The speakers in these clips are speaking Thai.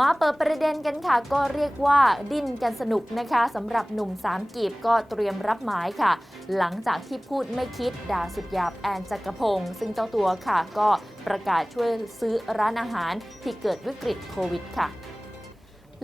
มาเปิดประเด็นกันค่ะ ก็เรียกว่าดิ้นกันสนุกนะคะสำหรับหนุ่มสามกีบก็เตรียมรับหมายค่ะ หลังจากที่พูดไม่คิดด่าสุดหยาบแอนจักรพงศ์ซึ่งเจ้าตัวค่ะ ก็ประกาศช่วยซื้อร้านอาหารที่เกิดวิกฤตโควิดค่ะ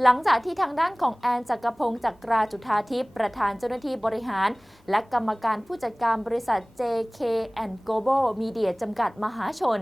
หลังจากที่ทางด้านของแอนจักรพงศ์จักราจุธาทิพย์ประธานเจ้าหน้าที่บริหาร และกรรมการผู้จัดการบริษัท JK and Global Media จำกัดมหาชน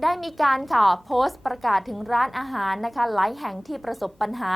ได้มีการค่ะโพสต์ประกาศถึงร้านอาหารนะคะหลายแห่งที่ประสบปัญหา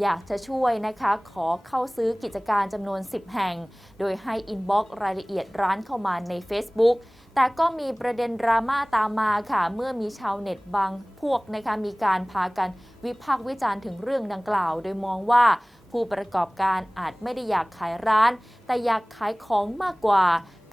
อยากจะช่วยนะคะขอเข้าซื้อกิจการจำนวน 10 แห่ง โดยให้อินบ็อกซ์รายละเอียดร้านเข้ามาใน Facebook แต่ก็มีประเด็นดราม่าตามมาค่ะ เมื่อมีชาวเน็ตบางพวกนะคะมีการพากันวิพากษ์วิจารณ์ถึงเรื่องดังกล่าว โดยมองว่าผู้ประกอบการอาจไม่ได้อยากขายร้าน แต่อยากขายของมากกว่า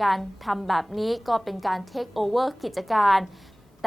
การทำแบบนี้ก็เป็นการเทคโอเวอร์กิจการ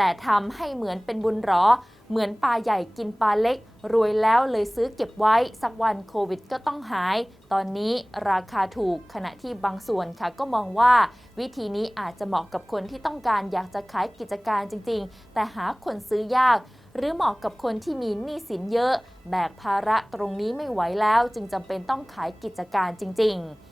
แต่ทำให้เหมือนเป็นบุญหรอ เหมือนปลาใหญ่กินปลาเล็ก รวยแล้วเลยซื้อเก็บไว้สักวันโควิดก็ต้องหาย ตอนนี้ราคาถูกขณะที่บางส่วนค่ะก็มองว่า วิธีนี้อาจจะเหมาะกับคนที่ต้องการอยากจะขายกิจการจริง ๆ แต่หาคนซื้อยากหรือเหมาะกับคนที่มีหนี้สินเยอะ แบกภาระตรงนี้ไม่ไหวแล้ว จึงจำเป็นต้องขายกิจการจริง ๆ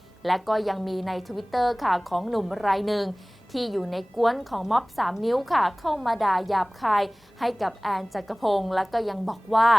และก็ยังมีใน Twitter ค่ะของหนุ่มรายหนึ่งที่อยู่ในกวนของม็อบ 3 นิ้วค่ะ เข้ามาด่าหยาบคายให้กับแอนจักรพงศ์และก็ยังบอกว่า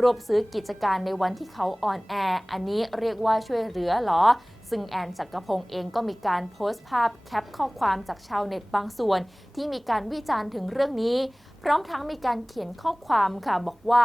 รวบซื้อกิจการในวันที่เขาอ่อนแออันนี้เรียกว่าช่วยเหลือเหรอ ซึ่งแอนจักรพงศ์เองก็มีการโพสต์ภาพแคปข้อความจากชาวเน็ตบางส่วน ที่มีการวิจารณ์ถึงเรื่องนี้ พร้อมทั้งมีการเขียนข้อความค่ะบอกว่า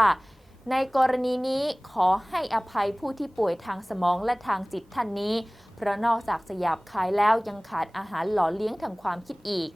ในกรณีนี้ขอให้อภัยผู้ที่ป่วยทางสมองและทางจิตท่านนี้ เพราะนอกจากสยาบคายแล้วยังขาดอาหารหล่อเลี้ยงทางความคิดอีก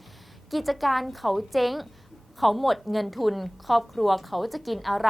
กิจการเขาเจ๊ง เขาหมดเงินทุน ครอบครัวเขาจะกินอะไร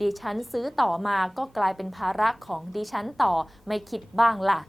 ดิฉันซื้อต่อมาก็กลายเป็นภาระของดิฉันต่อไม่คิดบ้างล่ะ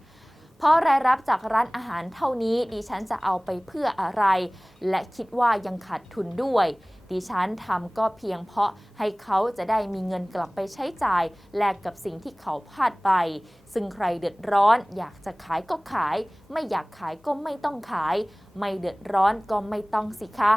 เพราะรายรับจากร้านอาหารเท่านี้ดิฉันจะเอาไปเพื่ออะไร และคิดว่ายังขาดทุนด้วย ดิฉันทำก็เพียงเพราะให้เขาจะได้มีเงินกลับไปใช้จ่าย แลกกับสิ่งที่เขาพลาดไป ซึ่งใครเดือดร้อน อยากจะขายก็ขาย ไม่อยากขายก็ไม่ต้องขาย ไม่เดือดร้อนก็ไม่ต้องสิคะ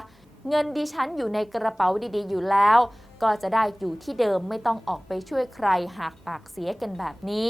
เงินดิฉันอยู่ในกระเป๋าดีๆ อยู่แล้ว ก็จะได้อยู่ที่เดิมไม่ต้องออกไปช่วยใครหากปากเสียกันแบบนี้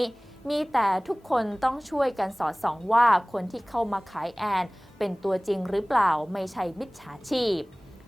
มีแต่ทุกคนต้องช่วยกันสอดส่องว่าคนที่เข้ามาขายแอน เป็นตัวจริงหรือเปล่าไม่ใช่มิจฉาชีพ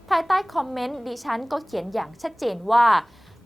ภายใต้คอมเมนต์ดิฉันก็เขียนอย่างชัดเจนว่า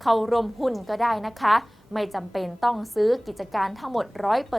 เข้าร่วมหุ้นก็ได้นะคะ ไม่จำเป็นต้องซื้อกิจการทั้งหมด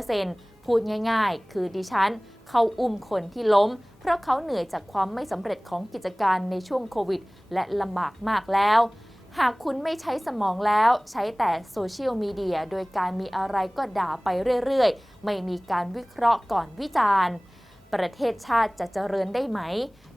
100%พูดง่ายๆ คือดิฉันเข้าอุ้มคนที่ล้ม เพราะเขาเหนื่อยจากความไม่สำเร็จของกิจการในช่วงโควิด และลำบากมากแล้ว หากคุณไม่ใช้สมองแล้ว ใช้แต่โซเชียลมีเดียโดยการมีอะไรก็ด่าไปเรื่อยๆ ไม่มีการวิเคราะห์ก่อนวิจารณ์ ประเทศชาติจะเจริญได้ไหม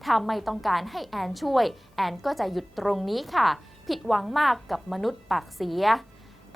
ถ้าไม่ต้องการให้แอนช่วย แอนก็จะหยุดตรงนี้ค่ะ ผิดหวังมากกับมนุษย์ปากเสีย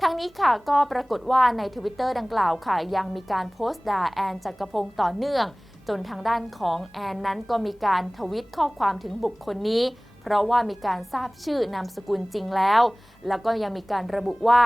ทั้งนี้ค่ะก็ปรากฏว่าในทวิตเตอร์ดังกล่าวค่ะ ยังมีการโพสต์ด่าแอนจักรพงศ์ต่อเนื่อง จนทางด้านของแอนนั้นก็มีการทวิตข้อความถึงบุคคลนี้ เพราะว่ามีการทราบชื่อนามสกุลจริงแล้ว แล้วก็ยังมีการระบุว่า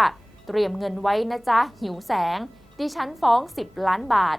เตรียมเงินไว้นะจ๊ะ หิวแสง ดิฉันฟ้อง 10 ล้านบาท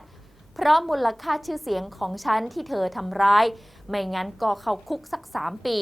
เพราะมูลค่าชื่อเสียงของฉันที่เธอทำร้าย ไม่งั้นก็เข้าคุกสัก 3 ปี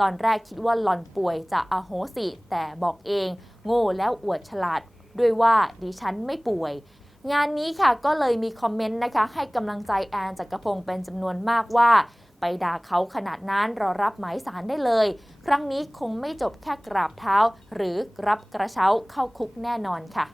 ตอนแรกคิดว่าหล่อนป่วยจะอโหสิ แต่บอกเอง โง่แล้วอวดฉลาด ด้วยว่าดิฉันไม่ป่วยงานนี้ค่ะก็เลยมีคอมเมนต์นะคะให้กำลังใจแอนจักรพงศ์เป็นจำนวนมากว่า ไปด่าเขาขนาดนั้นรอรับหมายสารได้เลย ครั้งนี้คงไม่จบแค่กราบเท้า หรือรับกระเช้าเข้าคุกแน่นอนค่ะ